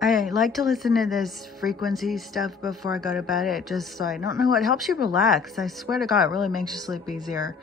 I like to listen to this frequency stuff before I go to bed. It just, so I don't know, it helps you relax. I swear to God, it really makes you sleep easier.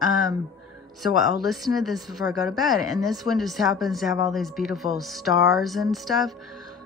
Um, so I'll listen to this before I go to bed. And this one just happens to have all these beautiful stars and stuff.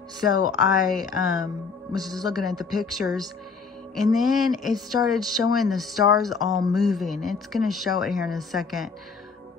So I um, was just looking at the pictures. And then it started showing the stars all moving. It's going to show it here in a second.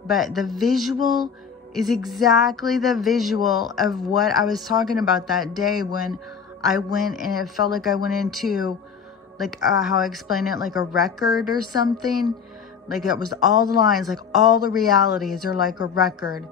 But the visual is exactly the visual of what I was talking about that day when I went and it felt like I went into, like, uh, how I explain it, like a record or something like it was all the lines, like all the realities are like a record.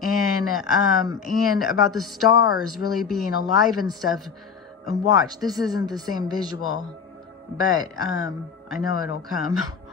And um and about the stars really being alive and stuff. And watch, this isn't the same visual, but um I know it'll come.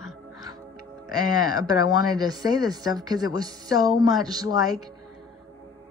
and but I wanted to say this stuff because it was so much like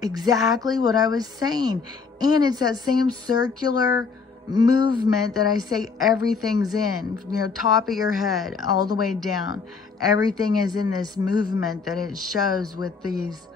exactly what I was saying. And it's that same circular movement that I say everything's in, you know, top of your head all the way down. Everything is in this movement that it shows with these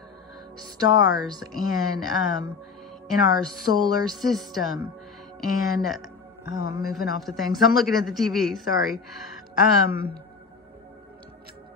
stars and um, in our solar system. And oh, I'm moving off the things. I'm looking at the TV. Sorry. Um,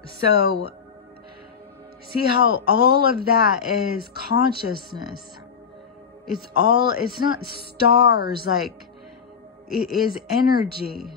so see how all of that is consciousness. It's all, it's not stars like it is energy.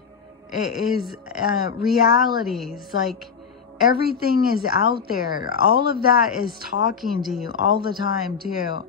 It is uh, realities. Like everything is out there. All of that is talking to you all the time, too.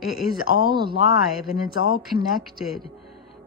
It is all alive and it's all connected.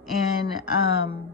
And um,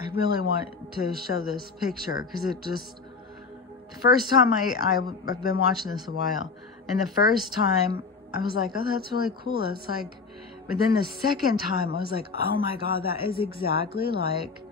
I really want to show this picture because it just, the first time I, I, I've been watching this a while. And the first time I was like, oh, that's really cool. That's like, but then the second time, I was like, oh my God, that is exactly like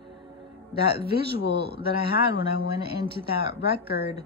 that visual that I had when I went into that record.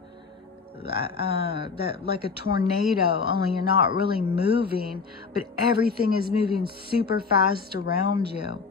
Uh, that like a tornado, only you're not really moving, but everything is moving super fast around you.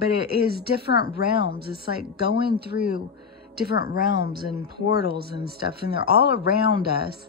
But it is different realms. It's like going through different realms and portals and stuff, and they're all around us.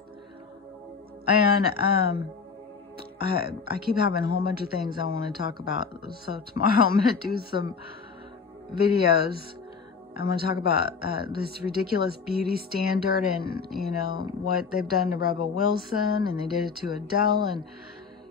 And um, I, I keep having a whole bunch of things I want to talk about. So tomorrow I'm to do some videos. I'm to talk about uh, this ridiculous beauty standard and, you know, what they've done to Rebel Wilson and they did it to Adele. And,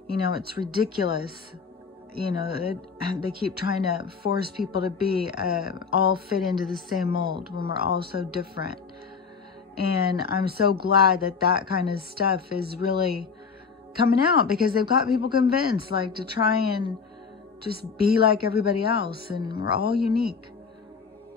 you know, it's ridiculous. You know, it, they keep trying to force people to be uh, all fit into the same mold when we're all so different. And I'm so glad that that kind of stuff is really coming out because they've got people convinced like to try and just be like everybody else and we're all unique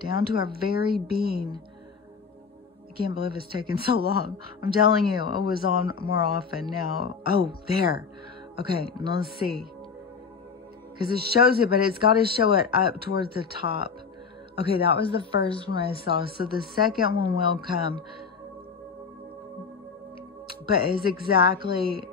down to our very being. I can't believe it's taken so long. I'm telling you it was on more often now. Oh there. Okay let's see because it shows it but it's got to show it up towards the top okay that was the first one i saw so the second one will come but it's exactly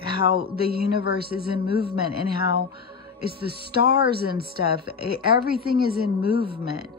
how the universe is in movement and how it's the stars and stuff. everything is in movement.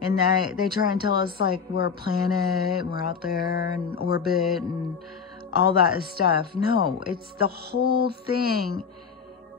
And they, they try and tell us like we're a planet, we're out there in orbit and all that stuff. No, it's the whole thing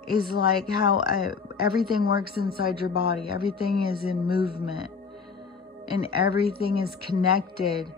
is like how uh, everything works inside your body. Everything is in movement and everything is connected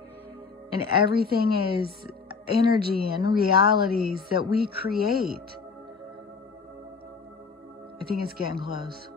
and everything is energy and realities that we create. I think it's getting close.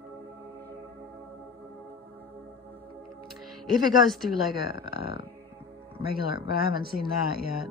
If it goes through like a, a regular, but I haven't seen that yet.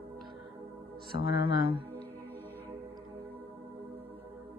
So I don't know.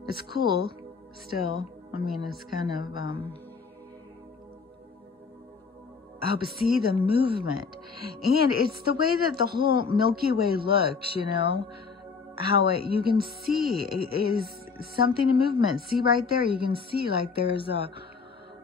It's cool still. I mean, it's kind of, um, Oh, but see the movement. And it's the way that the whole Milky Way looks, you know, how it, you can see it is something in movement. See right there, you can see like there's a,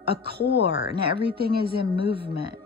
a core and everything is in movement.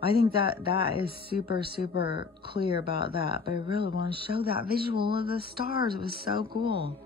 I think that that is super, super clear about that. But I really want to show that visual of the stars. It was so cool.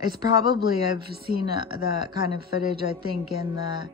It's probably, I've seen uh, that kind of footage, I think, in the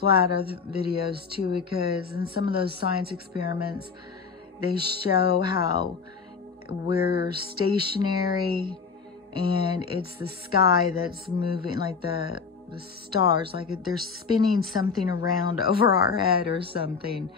flat earth videos too because in some of those science experiments they show how we're stationary and it's the sky that's moving like the the stars like they're spinning something around over our head or something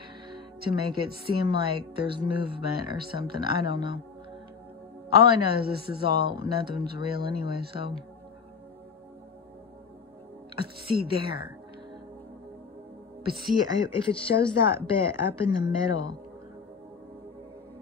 to make it seem like there's movement or something. I don't know. All i know is this is all nothing's real anyway so. See there. But see if it shows that bit up in the middle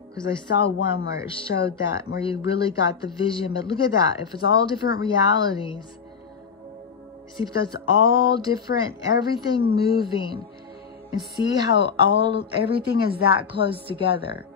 because I saw one where it showed that where you really got the vision but look at that. If it's all different realities see if that's all different everything moving and see how all everything is that close together.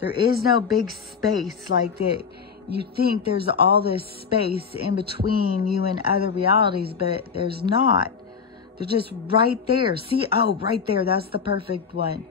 There is no big space like that you think there's all this space in between you and other realities but there's not. They're just right there. See? Oh right there. That's the perfect one.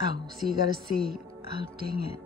Oh so you got to see. Oh, dang it.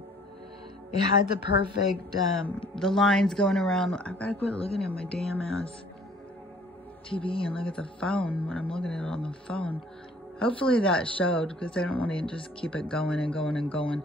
It had the perfect, um, the lines going around. I've got to quit looking at my damn ass TV and look at the phone when I'm looking at it on the phone. Hopefully that showed because I don't want to just keep it going and going and going.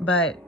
But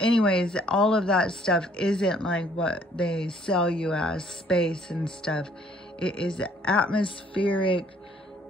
anyways, all of that stuff isn't like what they sell you as space and stuff. It is atmospheric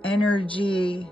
energy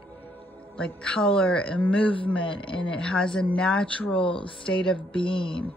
like color and movement and it has a natural state of being.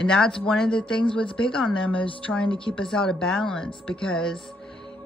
And that's one of the things what's big on them is trying to keep us out of balance because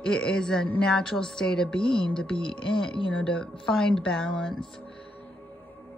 it is a natural state of being to be in, you know, to find balance.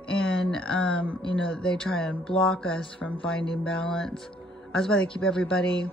And, um, you know, they try and block us from finding balance. That's why they keep everybody,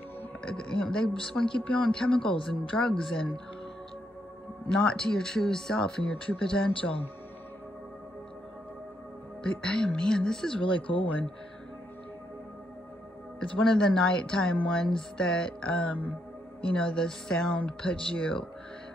you know, they just want to keep you on chemicals and drugs and not to your true self and your true potential. But man, this is really cool one. It's one of the nighttime ones that, um, you know, the sound puts you,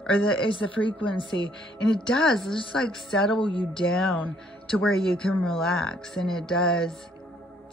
or the is the frequency, and it does just like settle you down to where you can relax, and it does.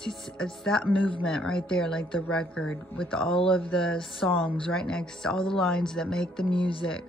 It's, it's that movement right there, like the record with all of the songs right next to all the lines that make the music.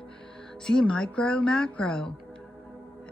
See, micro, macro.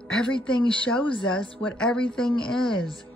Everything shows us what everything is.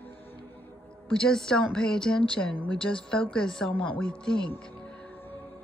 We just don't pay attention. We just focus on what we think.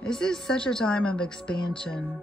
This is such a time of expansion.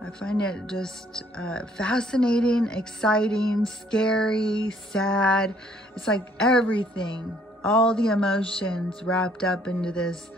I find it just uh, fascinating, exciting, scary, sad. It's like everything, all the emotions wrapped up into this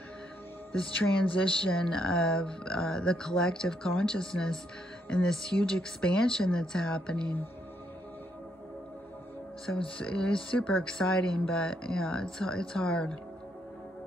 this transition of uh, the collective consciousness and this huge expansion that's happening. So it's, it is super exciting, but yeah, it's it's hard,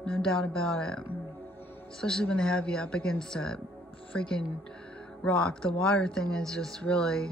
no doubt about it. Especially when they have you up against a freaking rock. The water thing is just really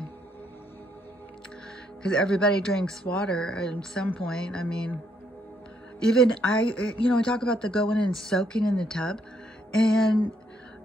because everybody drinks water at some point. I mean, even I, you know, I talk about the going and soaking in the tub, and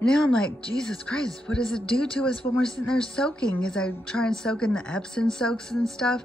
now I'm like, Jesus Christ, what does it do to us when we're sitting there soaking? As I try and soak in the Epsom soaks and stuff,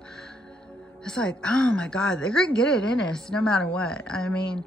it's like, oh my God, they're going to get it in us no matter what. I mean,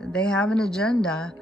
they have an agenda,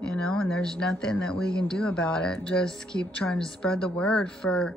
you know, and there's nothing that we can do about it. Just keep trying to spread the word for,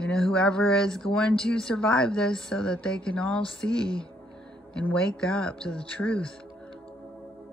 you know, whoever is going to survive this so that they can all see and wake up to the truth.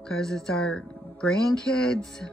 Because it's our grandkids,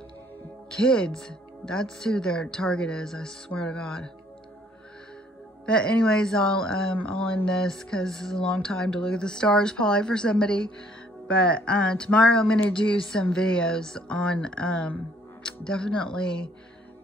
kids. That's who their target is, I swear to God. But anyways, I'll um I'll end this because it's a long time to look at the stars probably for somebody. But uh, tomorrow I'm gonna do some videos on um definitely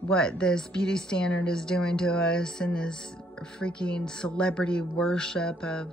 what this beauty standard is doing to us and this freaking celebrity worship of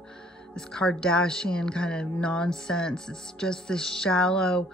this Kardashian kind of nonsense. It's just this shallow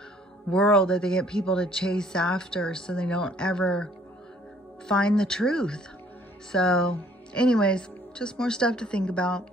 world that they get people to chase after so they don't ever find the truth. So, anyways, just more stuff to think about.